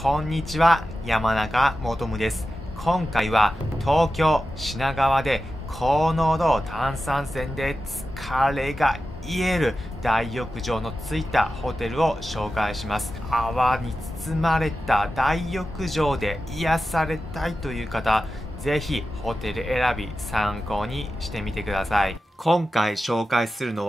こんにちは、山中もとむです。今回は東京品川で高濃度炭酸泉で疲れが癒える大浴場のついたホテルを紹介します泡に包まれた大浴場で癒されたいという方ぜひホテル選び参考にしてみてください今回紹介するの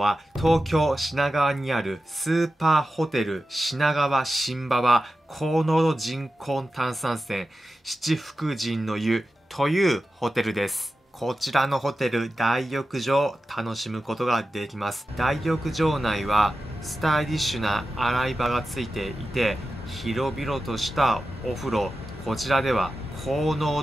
は東京品川にあるスーパーホテル品川新馬場高濃度人工炭酸泉七福神の湯というホテルです。こちらのホテル大浴場楽しむことができます。大浴場内はスタイリッシュな洗い場がついていて広々としたお風呂こちらでは高濃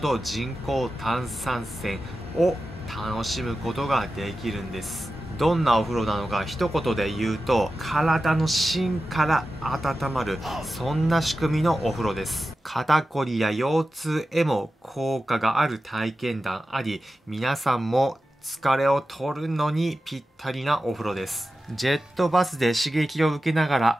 度人工炭酸泉を楽しむことができるんですどんなお風呂なのか一言で言うと体の芯から温まるそんな仕組みのお風呂です。肩こりや腰痛へも効果がある体験談あり皆さんも疲れを取るのにぴったりなお風呂ですジェットバスで刺激を受けながら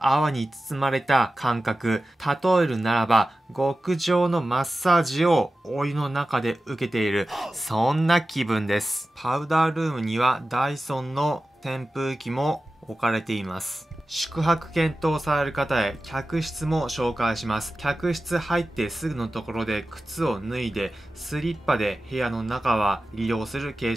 泡に包まれた感覚。例えるならば、極上のマッサージをお湯の中で受けている。そんな気分です。パウダールームにはダイソンの扇風機も置かれています。宿泊検討される方へ客室も紹介します。客室入ってすぐのところで靴を脱いでスリッパで部屋の中は利用する形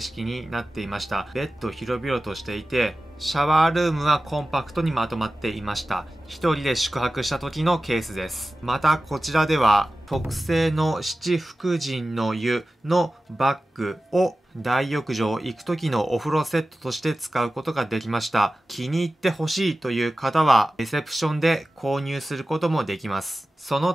式になっていました。ベッド広々としていてシャワールームはコンパクトにまとまっていました。一人で宿泊した時のケースです。またこちらでは特製の七福神の湯のバッグを大浴場行く時のお風呂セットとして使うことができました。気に入ってほしいという方は、レセプションで購入することもできます。その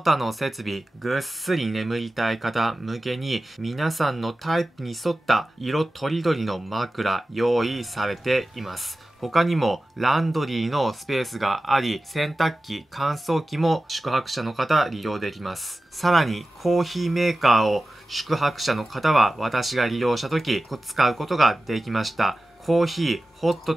他の設備、ぐっすり眠りたい方向けに、皆さんのタイプに沿った色とりどりの枕用意されています。他にもランドリーのスペースがあり、洗濯機、乾燥機も宿泊者の方利用できます。さらにコーヒーメーカーを宿泊者の方は私が利用した時使うことができました。コーヒー、ホット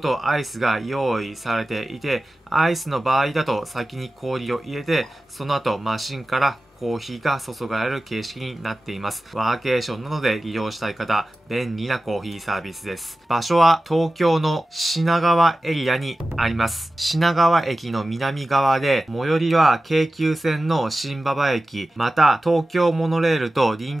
とアイスが用意されていて、アイスの場合だと先に氷を入れて、その後マシンからコーヒーが注がれる形式になっています。ワーケーションなどで利用したい方、便利なコーヒーサービスです。場所は東京の品川エリアにあります。品川駅の南側で、最寄りは京急線の新馬場駅、また東京モノレールと臨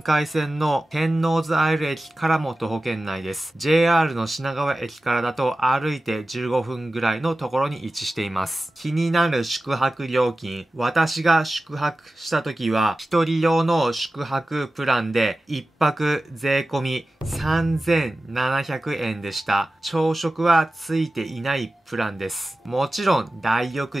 海線の天王洲アイル駅からも徒歩圏内です。JR の品川駅からだと歩いて15分ぐらいのところに位置しています。気になる宿泊料金、私が宿泊した時は、一人用の宿泊プランで、一泊税込み3700円でした。朝食はついていないプランです。もちろん、大浴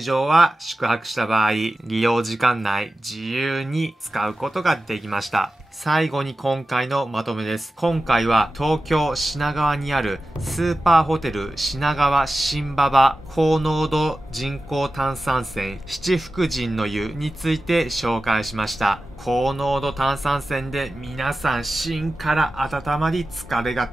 場は宿泊した場合、利用時間内自由に使うことができました。最後に今回のまとめです。今回は東京品川にあるスーパーホテル品川新馬場高濃度人工炭酸泉七福神の湯について紹介しました。高濃度炭酸泉で皆さん芯から温まり疲れが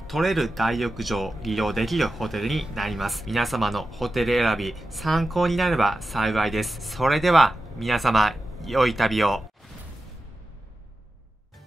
取れる大浴場を利用できるホテルになります。皆様のホテル選び参考になれば幸いです。それでは皆様良い旅を。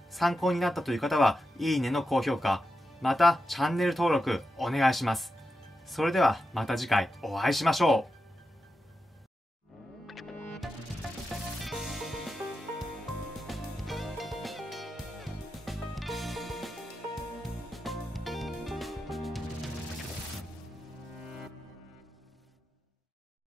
参考になったという方は、いいねの高評価、またチャンネル登録お願いします。それではまた次回お会いしましょう。